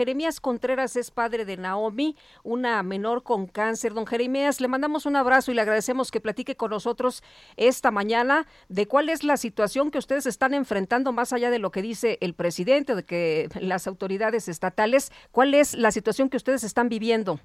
Jeremías Contreras es padre de Naomi, una menor con cáncer. Don Jeremías, le mandamos un abrazo y le agradecemos que platique con nosotros esta mañana de cuál es la situación que ustedes están enfrentando más allá de lo que dice el presidente, de que las autoridades estatales, cuál es la situación que ustedes están viviendo.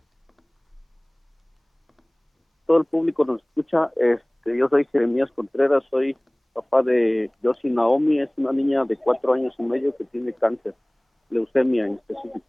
Todo el público nos escucha. Este, yo soy Jeremías Contreras, soy papá de Josie Naomi, es una niña de cuatro años y medio que tiene cáncer leucemia en específico.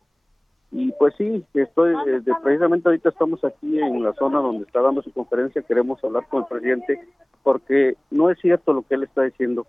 Y pues sí, estoy, eh, precisamente ahorita estamos aquí en la zona donde está dando su conferencia, queremos hablar con el presidente porque no es cierto lo que él está diciendo.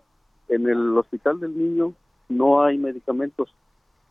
En el hospital del niño no hay medicamentos.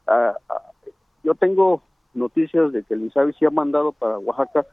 Ah, ah, yo tengo noticias de que el INSABI sí ha mandado para Oaxaca,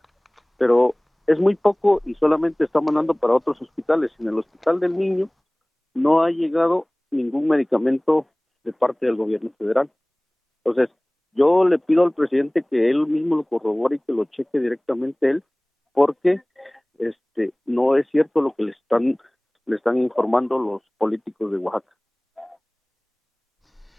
pero es muy poco y solamente está mandando para otros hospitales. En el hospital del niño no ha llegado ningún medicamento de parte del gobierno federal. Entonces, yo le pido al presidente que él mismo lo corrobore y que lo cheque directamente él, porque este no es cierto lo que le están le están informando los políticos de Oaxaca.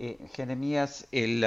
Eh, Jeremías, el,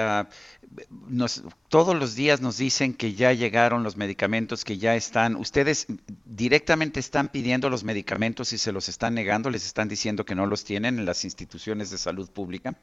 nos, todos los días nos dicen que ya llegaron los medicamentos, que ya están. ¿Ustedes directamente están pidiendo los medicamentos y se los están negando? ¿Les están diciendo que no los tienen en las instituciones de salud pública?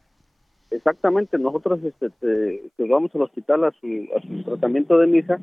Exactamente, nosotros este, que vamos al hospital a su, a su tratamiento de misa,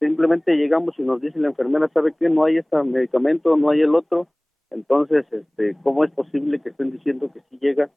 simplemente llegamos y nos dice la enfermera, ¿sabe qué? No hay este medicamento, no hay el otro. Entonces, este, ¿cómo es posible que estén diciendo que sí llega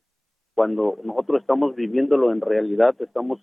cuando nosotros estamos viviéndolo en realidad? Estamos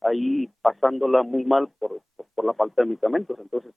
ahí pasándola muy mal por, por la falta de medicamentos. Entonces,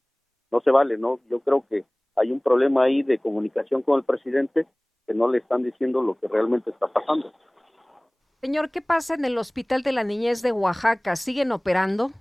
no se vale, ¿no? Yo creo que hay un problema ahí de comunicación con el presidente que no le están diciendo lo que realmente está pasando. Señor, ¿qué pasa en el Hospital de la Niñez de Oaxaca? ¿Siguen operando?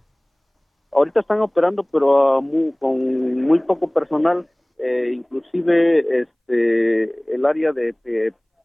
Ahorita están operando, pero con muy poco personal. Eh, inclusive este, el área de,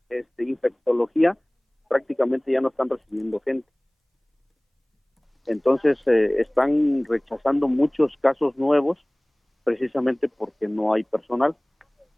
este, infectología prácticamente ya no están recibiendo gente. Entonces eh, están rechazando muchos casos nuevos precisamente porque no hay personal.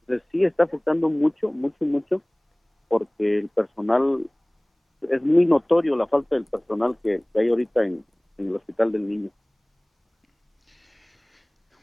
Entonces sí está afectando mucho, mucho, mucho, porque el personal es muy notorio la falta del personal que, hay ahorita en, el hospital del niño.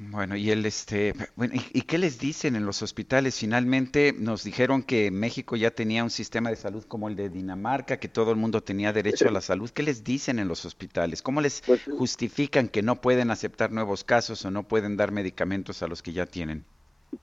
Bueno, y el este, bueno, ¿y, qué les dicen en los hospitales? Finalmente nos dijeron que México ya tenía un sistema de salud como el de Dinamarca, que todo el mundo tenía derecho a la salud. ¿Qué les dicen en los hospitales? ¿Cómo les pues justifican que no pueden aceptar nuevos casos o no pueden dar medicamentos a los que ya tienen?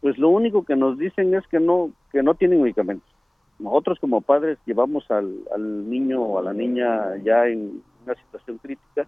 Pues lo único que nos dicen es que no que no tienen medicamentos nosotros como padres llevamos al, al niño o a la niña ya en una situación crítica,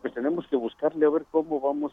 pues tenemos que buscarle a ver cómo vamos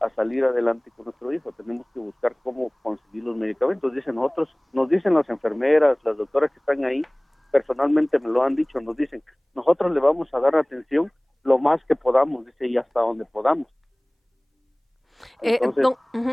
a salir adelante con nuestro hijo, tenemos que buscar cómo conseguir los medicamentos. Dicen nosotros, nos dicen las enfermeras, las doctoras que están ahí, personalmente me lo han dicho, nos dicen, nosotros le vamos a dar atención lo más que podamos, dice, y hasta donde podamos. Eh,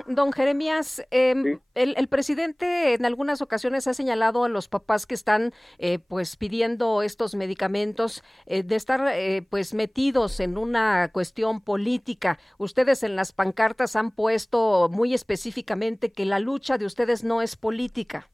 don, Jeremías, em, el, presidente en algunas ocasiones ha señalado a los papás que están eh, pues pidiendo estos medicamentos eh, de estar pues metidos en una cuestión política. Ustedes en las pancartas han puesto muy específicamente que la lucha de ustedes no es política.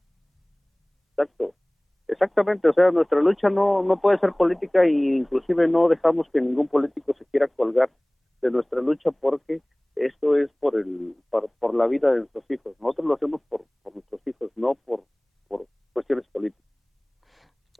Exacto. Exactamente, o sea, nuestra lucha no, no puede ser política e inclusive no dejamos que ningún político se quiera colgar de nuestra lucha porque esto es por el por, la vida de nuestros hijos. Nosotros lo hacemos por, nuestros hijos, no por, por cuestiones políticas.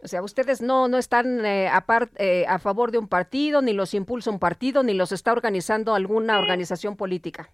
O sea, ustedes no, no están eh, eh, a favor de un partido, ni los impulsa un partido, ni los está organizando alguna organización política.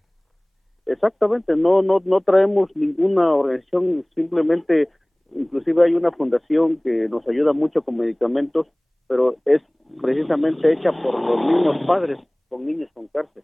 Exactamente, no, no, no traemos ninguna organización, simplemente, inclusive hay una fundación que nos ayuda mucho con medicamentos, pero es precisamente hecha por los mismos padres con niños con cárcel.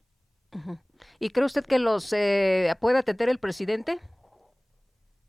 ¿Y cree usted que los eh, puede atender el presidente?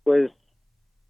Pues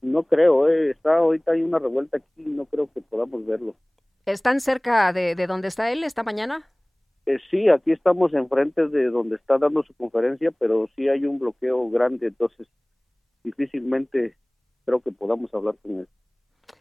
no creo, eh. está ahorita hay una revuelta aquí, no creo que podamos verlo. ¿Están cerca de, de donde está él esta mañana? Eh, sí, aquí estamos enfrente de donde está dando su conferencia, pero sí hay un bloqueo grande, entonces difícilmente creo que podamos hablar con él.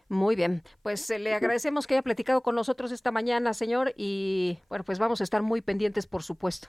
Muy bien, pues eh, le agradecemos que haya platicado con nosotros esta mañana, señor, y bueno, pues vamos a estar muy pendientes, por supuesto.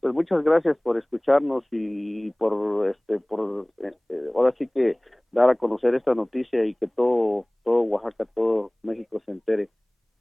Pues muchas gracias por escucharnos y por, este, por, este, ahora sí que dar a conocer esta noticia y que todo, todo Oaxaca, todo México se entere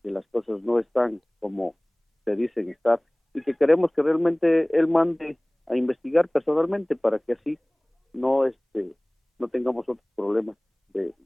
que las cosas no están como se dicen estar y que queremos que realmente él mande a investigar personalmente para que así no, este, no tengamos otros problemas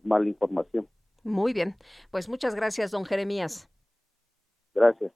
mala información. Muy bien, pues muchas gracias, don Jeremías. Gracias.